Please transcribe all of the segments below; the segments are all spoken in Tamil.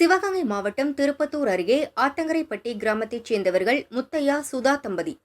சிவகங்கை மாவட்டம் திருப்பத்தூர் அருகே ஆத்தங்கரைப்பட்டி கிராமத்தைச் சேர்ந்தவர்கள் முத்தையா சுதா தம்பதி.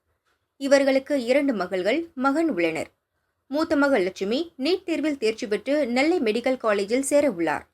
இவர்களுக்கு இரண்டு மகள்கள் மகன் உள்ளனர். மூத்த மகள் லட்சுமி நீட் தேர்வில் தேர்ச்சி பெற்று நெல்லை மெடிக்கல் காலேஜில் சேர உள்ளார்.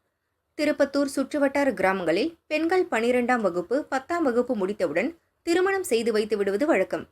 திருப்பத்தூர் சுற்றுவட்டார கிராமங்களில் பெண்கள் பனிரெண்டாம் வகுப்பு பத்தாம் வகுப்பு முடித்தவுடன் திருமணம் செய்து வைத்து விடுவது வழக்கம்.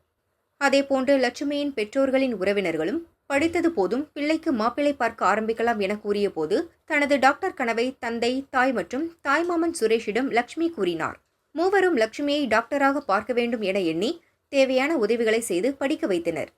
அதேபோன்று லட்சுமியின் பெற்றோர்களின் உறவினர்களும் படித்தது போதும் பிள்ளைக்கு மாப்பிள்ளை பார்க்க ஆரம்பிக்கலாம் என கூறியபோது தனது டாக்டர் கனவை தந்தை தாய் மற்றும் தாய்மாமன் சுரேஷிடம் லட்சுமி கூறினார். மூவரும் லட்சுமியை டாக்டராக பார்க்க வேண்டும் என எண்ணி தேவையான உதவிகளை செய்து படிக்க வைத்தனர்.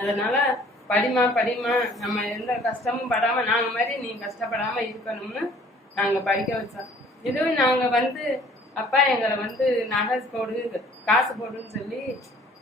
அதனால படிமா படிமா நம்ம எந்த கஷ்டமும் படாம நாங்க மாதிரி நீ கஷ்டப்படாம இருக்கணும்னு நாங்க படிக்க வச்சோம். இதுவும் நாங்க வந்து அப்பா எங்களை வந்து நகை போடு காசு போடுன்னு சொல்லி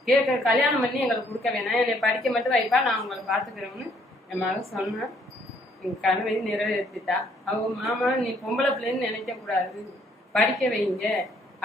கேட்க கல்யாணம் பண்ணி எங்களுக்கு கொடுக்க வேணாம். என்னை படிக்க மட்டும் வைப்பா நான் உங்களை பார்த்துக்கிறேன்னு என் மகன் சொன்னான். எங்க கனவை நிறைவேற்றிட்டா. அவங்க மாமா நீ பொம்பளை பிள்ளைன்னு நினைக்க கூடாது படிக்க வைங்க.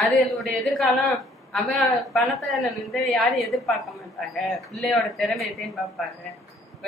அது என்னுடைய எதிர்காலம். அவன் பணத்தை வந்து யாரும் எதிர்பார்க்க மாட்டாங்க. பிள்ளையோட திறமையத்தையும் பார்ப்பாங்க.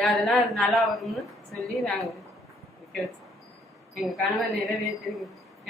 அதெல்லாம் நல்லா வரும்னு சொல்லி நாங்கள் வைக்க வச்சோம். எங்கள் கனவை நிறைவேற்றி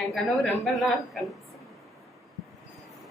என் கனவு ரொம்ப நாள் கனவு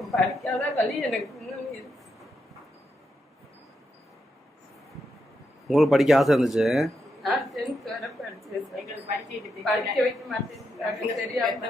படிக்காத வழி எனக்கு இன்னும் இருக்கு. உங்களுக்கு படிக்க ஆசை இருந்துச்சு? நான் டென்த் வரை படிச்சேன் சார். படிக்க வைக்க மாட்டேன். தெரியாம.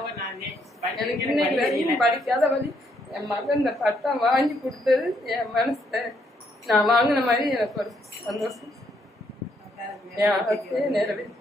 எனக்கு இன்னைக்கு வரைக்கும் படிக்காத வழி என் மகன் இந்த பட்டம் வாங்கி கொடுத்தது என் மனசுல. நான் வாங்கின மாதிரி எனக்கு ஒரு சந்தோஷம். என் ஆசையை நிறைவேற்றி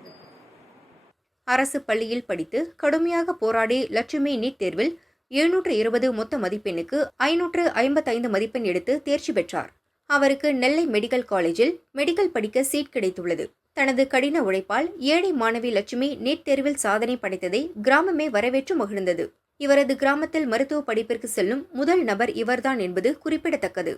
அரசு பள்ளியில் படித்து கடுமையாக போராடி லட்சுமி நீட் தேர்வில் எழுநூற்று இருபது மொத்த மதிப்பெண்ணுக்கு ஐநூற்று ஐம்பத்தைந்து மதிப்பெண் எடுத்து தேர்ச்சி பெற்றார். அவருக்கு நெல்லை மெடிக்கல் காலேஜில் மெடிக்கல் படிக்க சீட் கிடைத்துள்ளது. தனது கடின உழைப்பால் ஏழை மாணவி லட்சுமி நீட் தேர்வில் சாதனை படைத்ததை கிராமமே வரவேற்று மகிழ்ந்தது. இவரது கிராமத்தில் மருத்துவ படிப்பிற்கு செல்லும் முதல் நபர் இவர்தான் என்பது குறிப்பிடத்தக்கது.